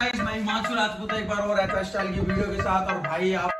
मैं हिमांशु राजपूत एक बार और ऐसा स्टाइल की वीडियो के साथ, और भाई आप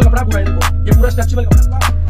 कपड़ा पूरा है, देखो। ये पूरा स्ट्रेचेबल कपड़ा।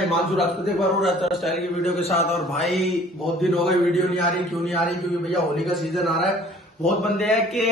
मैं हिमांशु राजपूत एक बार और ऐसा स्टाइल की वीडियो के साथ। और भाई, बहुत दिन हो गए, वीडियो नहीं आ रही, क्यों नहीं आ रही? क्योंकि भैया होली का सीज़न आ रहा है। बहुत बंदे हैं कि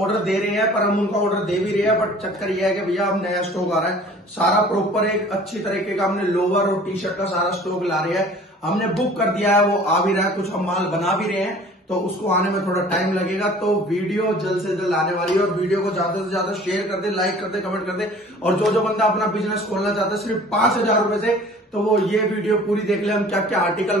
ऑर्डर दे रहे हैं, पर हम उनका ऑर्डर दे भी रहे हैं बट चक्कर ये है कि भैया हम नया स्टॉक आ रहा है। सारा प्रॉपर एक अच्छी तरीके का हमने लोवर और टी शर्ट का सारा स्टॉक ला रहे हैं। हमने बुक कर दिया है, वो आ भी रहा है, कुछ हम माल बना भी रहे हैं। तो उसको आने में थोड़ा टाइम लगेगा। तो वीडियो जल्द से जल्द आने वाली है और वीडियो को ज़्यादा से ज़्यादा शेयर कर दे लाइक कर दे कमेंट कर दे। और जो जो बंदा अपना बिज़नेस खोलना चाहता है, सिर्फ़ पाँच हज़ार रुपए से तो वो ये वीडियो पूरी देख ले। हम क्या क्या आर्टिकल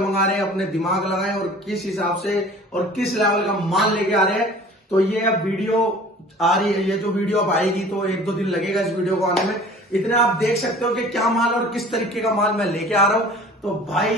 मंगा रहे हैं, अपने दिमाग लगाए और किस हिसाब से और किस लेवल का माल लेके आ रहे हैं। तो ये अब वीडियो आ रही है। ये जो वीडियो अब आएगी तो एक दो दिन लगेगा इस वीडियो को आने में। इतने आप देख सकते हो कि क्या माल और किस तरीके का माल मैं लेके आ रहा हूँ। तो भाई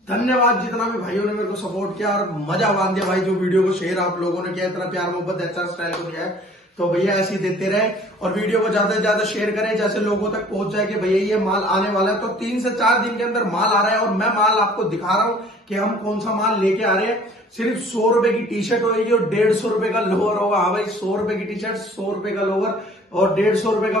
धन्यवाद जितना भी भाइयों ने मेरे को सपोर्ट किया और मज़ा बाँध दिया भाई, जो वीडियो को शेयर आप लोगों ने किया, इतना प्यार, मोहब्बत अच्छा स्टाइल को किया है। तो भैया ऐसे ही देते रहे और वीडियो को ज़्यादा से ज़्यादा शेयर करें, जैसे लोगों तक पहुँच जाए कि भैया ये माल आने वाला है तो तीन से चार दिन के अंदर माल आ रहा है और मैं माल आपको दिखा रहा हूँ कि हम कौन सा माल लेके आ रहे हैं। सिर्फ़ सौ रुपए की टी शर्ट होगी और डेढ़ सौ रुपए का लोअर होगा। हाँ भाई, सौ रुपए की टी शर्ट सौ रुपए का लोअर और डेढ़ सौ रुपए का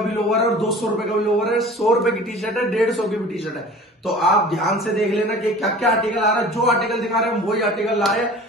भी लोवर है और दो सौ रुपए का भी लोवर है। सौ रुपए की टी शर्ट है, डेढ़ सौ की भी टी शर्ट है। तो आप ध्यान से देख लेना कि क्या क्या आर्टिकल आ रहा है। जो आर्टिकल दिखा रहे हैं, वही आर्टिकल ला रहे हैं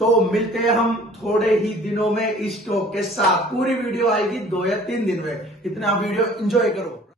तो मिलते हैं हम थोड़े ही दिनों में इस स्टॉक के साथ। पूरी वीडियो आएगी दो या तीन दिन में। इतना वीडियो एंजॉय करो।